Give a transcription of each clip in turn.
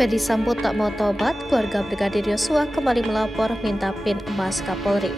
Fedi Sambo tak mau tobat, keluarga Brigadir Yosua kembali melapor minta pin emas Kapolri.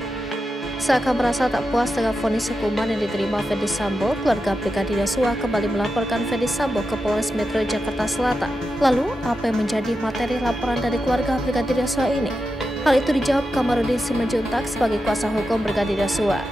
Seakan merasa tak puas dengan vonis hukuman yang diterima Fedi Sambo, keluarga Brigadir Yosua kembali melaporkan Fedi Sambo ke Polres Metro Jakarta Selatan. Lalu, apa yang menjadi materi laporan dari keluarga Brigadir Yosua ini? Hal itu dijawab Kamarudin Simanjuntak sebagai kuasa hukum Brigadir Yosua.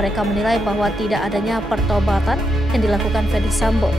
Mereka menilai bahwa tidak adanya pertobatan yang dilakukan Fedi Sambo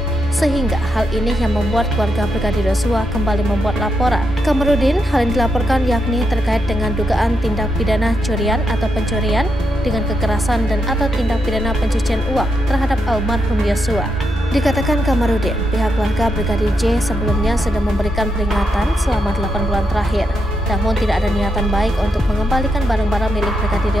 sehingga hal ini yang membuat keluarga Brigadir Yosua kembali membuat laporan. Kamarudin, hal yang dilaporkan yakni terkait dengan dugaan tindak pidana curian atau pencurian dengan kekerasan dan atau tindak pidana pencucian uang terhadap almarhum Yosua. Dikatakan Kamarudin, pihak keluarga Brigadir J sebelumnya sudah memberikan peringatan selama 8 bulan terakhir, namun tidak ada niatan baik untuk mengembalikan barang-barang milik Brigadir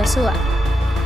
Yosua.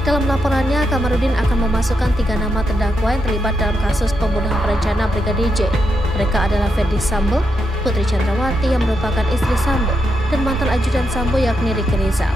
Dalam laporannya, Kamarudin akan memasukkan tiga nama terdakwa yang terlibat dalam kasus pembunuhan berencana Brigadir J. Mereka adalah Ferdi Sambo, Putri Chandrawati yang merupakan istri Sambo, dan mantan ajudan Sambo yakni Ricky Rizal.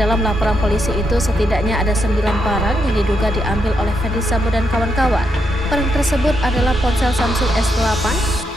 Dalam laporan polisi itu setidaknya ada sembilan barang yang diduga diambil oleh Ferdi Sambo dan kawan-kawan. Barang tersebut adalah ponsel Samsung S8,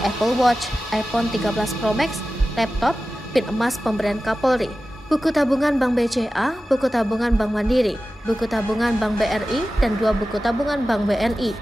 Apple Watch, iPhone 13 Pro Max, laptop, pin emas pemberian Kapolri, buku tabungan Bank BCA, buku tabungan Bank Mandiri, buku tabungan Bank BRI, dan dua buku tabungan Bank BNI.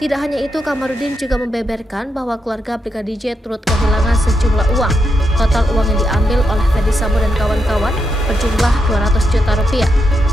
Tidak hanya itu, Kamarudin juga membeberkan bahwa keluarga Brigadir J turut kehilangan sejumlah uang. Total uang yang diambil oleh Ferdi Sambo dan kawan-kawan berjumlah 200 juta rupiah.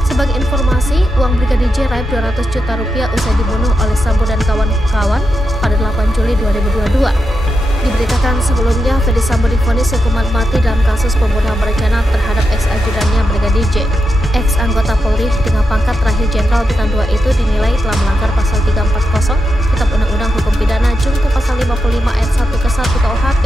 Sebagai informasi, uang Brigadir J raib 200 juta rupiah usai dibunuh oleh Sambo dan kawan-kawan pada 8 Juli 2022. Diberitakan sebelumnya, Ferdi Sambo difonis hukuman mati dalam kasus pembunuhan berencana terhadap ex-ajudannya Brigadir J. Ex-anggota Polri dengan pangkat terakhir Jenderal Bintang 2 itu dinilai telah melanggar pasal 340 Kitab Undang-Undang Hukum Pidana Junto pasal 55 ayat 1 ke 1 KUHP.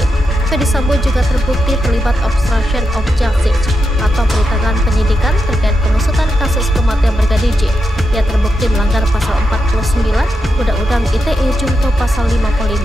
Ferdi Sambo juga terbukti terlibat obstruction of justice atau perintangan penyidikan terkait pengusutan kasus kematian Brigadir J. Ia terbukti melanggar pasal 49 Undang-Undang ITE Junto pasal 55.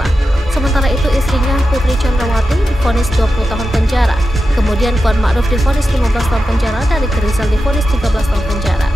Sementara itu istrinya Putri Chandrawati difonis 20 tahun penjara. Kemudian Kuan Ma'ruf difonis 15 tahun penjara dan Rizal difonis 13 tahun penjara.